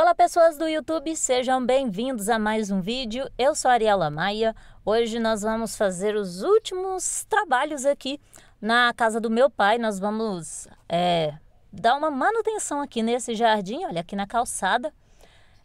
Olá pessoas do YouTube, sejam bem-vindos a mais um vídeo. Eu sou a Ariela Maia. Hoje nós vamos fazer os últimos trabalhos aqui na casa do meu pai. Nós vamos é, dar uma manutenção aqui nesse jardim, olha, aqui na calçada.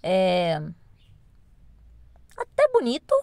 É, até bonito,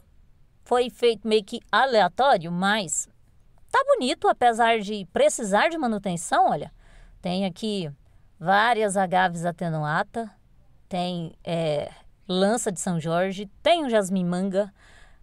foi feito meio que aleatório, mas tá bonito, apesar de precisar de manutenção, olha. Tem aqui várias agaves atenuata, tem é, lança de São Jorge, tem um jasmim manga,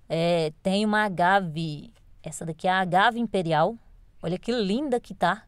é, tem uma agave, essa daqui é a agave imperial. Olha que linda que tá.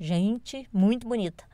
Gente, muito bonita.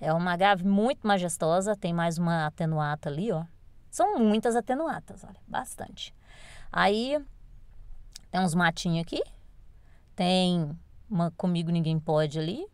É uma agave muito majestosa, tem mais uma atenuata ali, ó. São muitas atenuatas, olha, bastante. Aí tem uns matinhos aqui, tem uma comigo ninguém pode ali,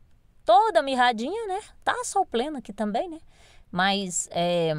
toda mirradinha, né? Tá sol pleno aqui também, né? Mas é,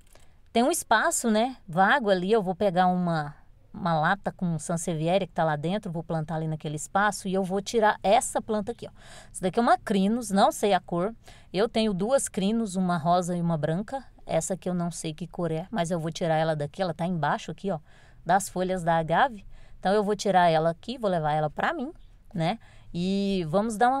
tem um espaço, né, vago ali. Eu vou pegar uma, uma lata com sansevieria que está lá dentro, vou plantar ali naquele espaço e eu vou tirar essa planta aqui, ó. Essa daqui é uma crinos, não sei a cor. Eu tenho duas crinos, uma rosa e uma branca. Essa aqui eu não sei que cor é, mas eu vou tirar ela daqui, ela tá embaixo aqui, ó, das folhas da agave. Então eu vou tirar ela aqui, vou levar ela para mim, né? E vamos dar uma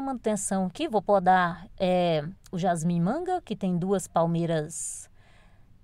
manutenção aqui. Vou podar é, o jasmim manga, que tem duas palmeiras,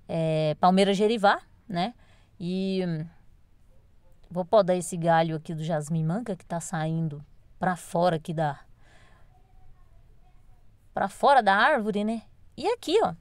é, palmeira gerivá, né? E vou podar esse galho aqui do jasmim manga que tá saindo para fora aqui da para fora da árvore, né? E aqui, ó.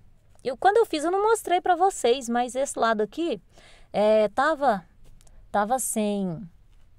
Eu quando eu fiz eu não mostrei para vocês, mas esse lado aqui é, tava tava sem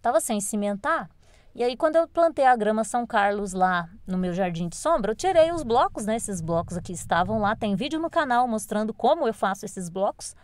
tava sem cimentar. E aí, quando eu plantei a grama São Carlos lá no meu jardim de sombra, eu tirei os blocos, né? Esses blocos aqui estavam lá. Tem vídeo no canal mostrando como eu faço esses blocos.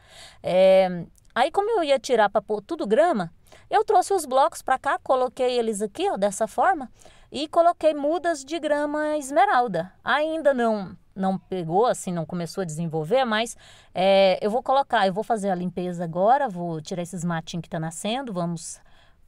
É... Aí, como eu ia tirar para pôr tudo grama, eu trouxe os blocos para cá, coloquei eles aqui, ó, dessa forma, e coloquei mudas de grama esmeralda. Ainda não não pegou, assim, não começou a desenvolver, mas é, eu vou colocar, eu vou fazer a limpeza agora, vou tirar esses matinhos que tá nascendo, vamos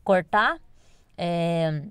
cortar é,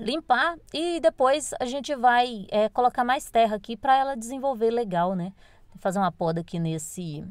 limpar e depois a gente vai é, colocar mais terra aqui para ela desenvolver legal, né? Fazer uma poda aqui nesse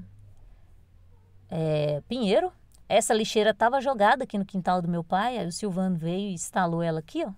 é, pinheiro. Essa lixeira estava jogada aqui no quintal do meu pai, aí o Silvano veio e instalou ela aqui, ó,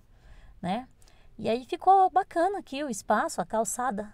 né? E aí ficou bacana aqui o espaço, a calçada.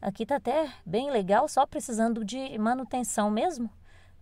Aqui tá até bem legal, só precisando de manutenção mesmo,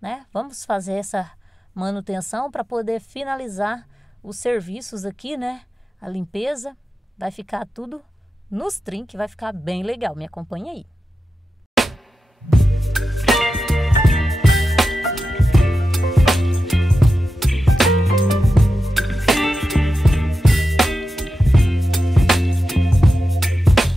né? Vamos fazer essa manutenção para poder finalizar os serviços aqui, né? A limpeza, vai ficar tudo nos trinques, vai ficar bem legal. Me acompanha aí.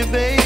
you, baby.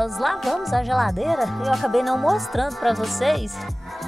Nós lavamos a geladeira eu acabei não mostrando para vocês,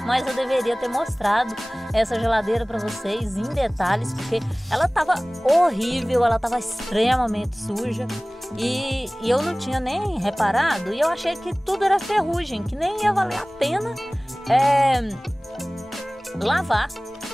mas eu deveria ter mostrado essa geladeira para vocês em detalhes, porque ela estava horrível, ela estava extremamente suja e, e eu não tinha nem reparado e eu achei que tudo era ferrugem, que nem ia valer a pena é, lavar.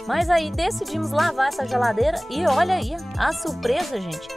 Mas aí decidimos lavar essa geladeira e olha aí a surpresa, gente.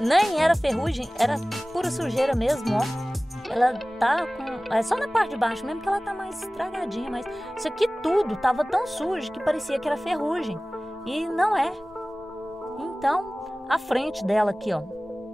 Nem era ferrugem, era pura sujeira mesmo, ó ela tá com. É só na parte de baixo mesmo que ela tá mais estragadinha, mas isso aqui tudo tava tão sujo que parecia que era ferrugem. E não é. Então, a frente dela aqui, ó.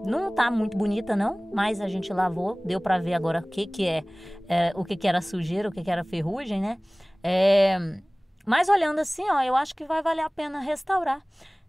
Não tá muito bonita, não, mas a gente lavou, deu para ver agora o que, que é, é, o que, que era sujeira, o que, que era ferrugem, né? É, mas olhando assim, ó, eu acho que vai valer a pena restaurar.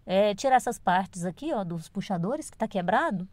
É, tirar essas partes aqui, ó, dos puxadores, que tá quebrado.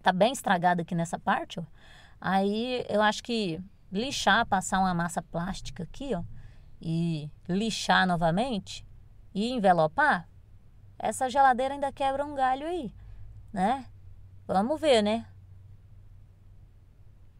Tá bem estragado aqui nessa parte, ó. Aí eu acho que lixar, passar uma massa plástica aqui, ó, e lixar novamente e envelopar, essa geladeira ainda quebra um galho aí, né? Vamos ver, né?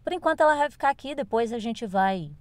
Por enquanto ela vai ficar aqui, depois a gente vai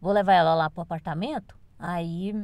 vou levar ela lá pro apartamento, aí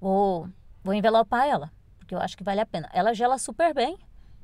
vou vou envelopar ela, porque eu acho que vale a pena. Ela gela super bem,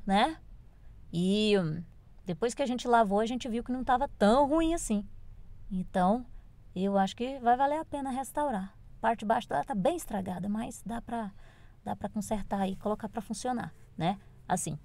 né? E depois que a gente lavou, a gente viu que não estava tão ruim assim. Então, eu acho que vai valer a pena restaurar. A parte de baixo dela está bem estragada, mas dá para dá para consertar e colocar para funcionar, né? Assim,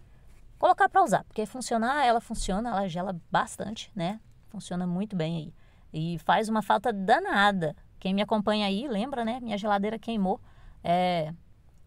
colocar para usar, porque funcionar, ela funciona, ela gela bastante, né? Funciona muito bem aí. E faz uma falta danada. Quem me acompanha aí lembra, né? Minha geladeira queimou. É,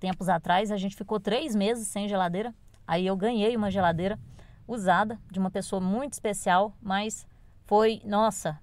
tempos atrás a gente ficou três meses sem geladeira. Aí eu ganhei uma geladeira usada de uma pessoa muito especial, mas foi, nossa,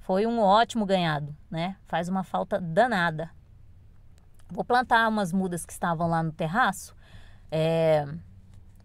foi um ótimo ganhado, né? Faz uma falta danada. Vou plantar umas mudas que estavam lá no terraço. É,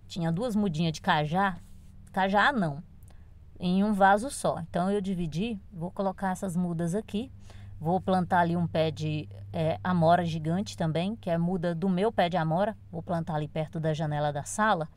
tinha duas mudinhas de cajá. Cajá não, em um vaso só. Então eu dividi, vou colocar essas mudas aqui. Vou plantar ali um pé de é, amora gigante também, que é muda do meu pé de amora. Vou plantar ali perto da janela da sala,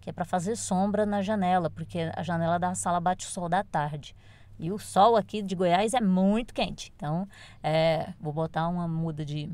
que é para fazer sombra na janela, porque a janela da sala bate o sol da tarde. E o sol aqui de Goiás é muito quente. Então, é, vou botar uma muda de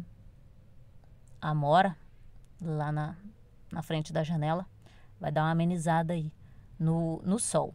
amora lá na, na frente da janela. Vai dar uma amenizada aí no, no sol.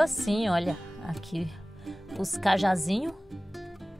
Assim, olha, aqui os cajazinhos,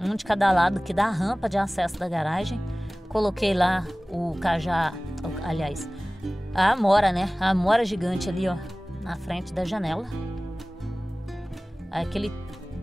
um de cada lado aqui da rampa de acesso da garagem. Coloquei lá o cajá, aliás, a amora, né? A amora gigante ali, ó, na frente da janela. Aquele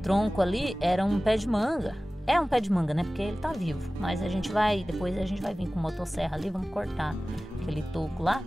tronco ali era um pé de manga. É um pé de manga, né? Porque ele tá vivo. Mas a gente vai, depois a gente vai vir com motosserra ali, vamos cortar aquele toco lá.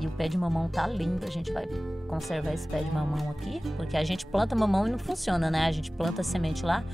E o pé de mamão tá lindo, a gente vai conservar esse pé de mamão aqui, porque a gente planta mamão e não funciona, né? A gente planta semente lá,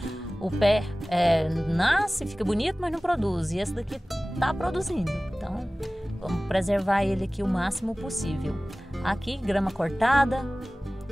o pé é, nasce, fica bonito, mas não produz. E esse daqui tá produzindo. Então, vamos preservar ele aqui o máximo possível. Aqui, grama cortada,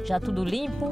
já tudo limpo.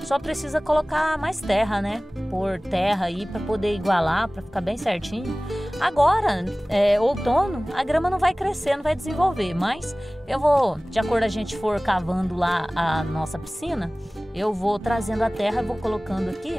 Só precisa colocar mais terra, né? Pôr terra aí para poder igualar, para ficar bem certinho. Agora, é, outono, a grama não vai crescer, não vai desenvolver, mas eu vou, de acordo a gente for cavando lá a nossa piscina, eu vou trazendo a terra, vou colocando aqui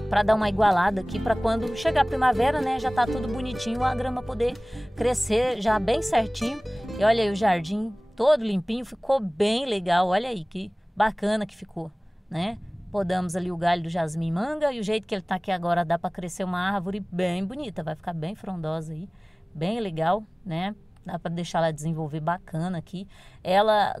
para dar uma igualada aqui para quando chegar a primavera, né, já tá tudo bonitinho, a grama poder crescer já bem certinho. E olha aí o jardim todo limpinho, ficou bem legal. Olha aí que bacana que ficou né? Podamos ali o galho do jasmim manga e o jeito que ele está aqui agora dá para crescer uma árvore bem bonita, vai ficar bem frondosa aí, bem legal, né? Dá para deixar ela desenvolver bacana aqui. Ela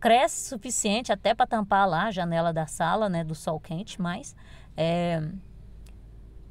cresce suficiente até para tampar lá a janela da sala, né, do sol quente, mas é,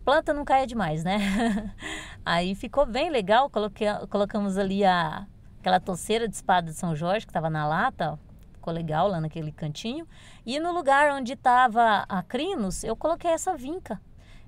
planta não caia demais, né? Aí ficou bem legal, coloquei, colocamos ali a, aquela toceira de espada de São Jorge que estava na lata, ó, ficou legal lá naquele cantinho. E no lugar onde estava a crinos, eu coloquei essa vinca.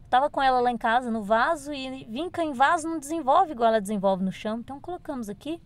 Estava com ela lá em casa no vaso e vinca em vaso não desenvolve igual ela desenvolve no chão. Então colocamos aqui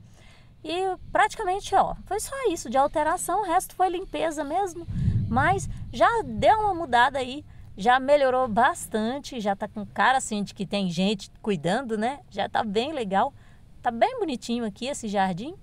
e praticamente, ó, foi só isso de alteração. O resto foi limpeza mesmo. Mas já deu uma mudada aí, já melhorou bastante, já tá com cara assim de que tem gente cuidando, né? Já tá bem legal. Tá bem bonitinho aqui esse jardim.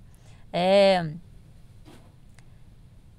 É,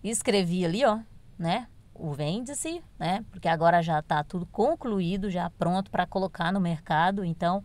escrevi ali, ó, né? O vende-se, né? Porque agora já está tudo concluído, já pronto para colocar no mercado. Então,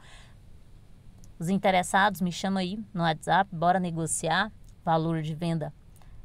os interessados me chamam aí no WhatsApp, bora negociar. Valor de venda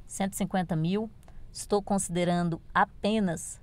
150 mil. Estou considerando apenas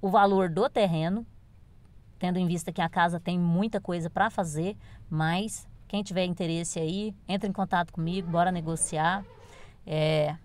o valor do terreno, tendo em vista que a casa tem muita coisa para fazer, mas quem tiver interesse aí, entre em contato comigo, bora negociar. É,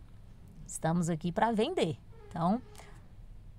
Estamos aqui para vender. Então,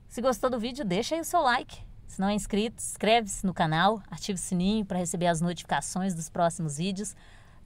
se gostou do vídeo, deixa aí o seu like. Se não é inscrito, inscreve-se no canal, ative o sininho para receber as notificações dos próximos vídeos.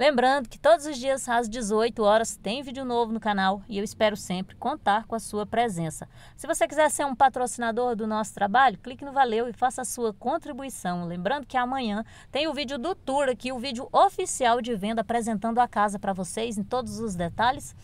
Lembrando que todos os dias às 18 horas tem vídeo novo no canal e eu espero sempre contar com a sua presença. Se você quiser ser um patrocinador do nosso trabalho, clique no Valeu e faça a sua contribuição. Lembrando que amanhã tem o vídeo do tour aqui, o vídeo oficial de venda apresentando a casa para vocês em todos os detalhes.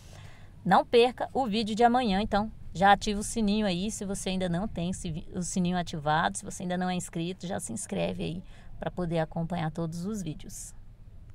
Não perca o vídeo de amanhã, então já ativa o sininho aí se você ainda não tem o sininho ativado, se você ainda não é inscrito, já se inscreve aí para poder acompanhar todos os vídeos.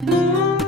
Música